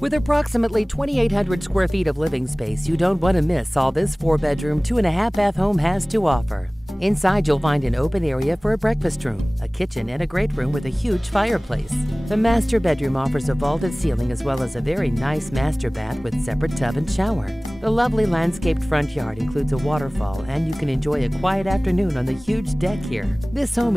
With approximately 2,800 square feet of living space, you don't want to miss all this four bedroom, two and a half bath home has to offer. Inside, you'll find an open area for a breakfast room, a kitchen, and a great room with a huge fireplace. The master bedroom offers a vaulted ceiling as well as a very nice master bath with separate tub and shower. The lovely landscaped front yard includes a waterfall, and you can enjoy a quiet afternoon on the huge deck here. This home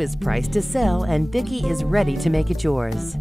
is priced to sell, and Vicki is ready to make it yours.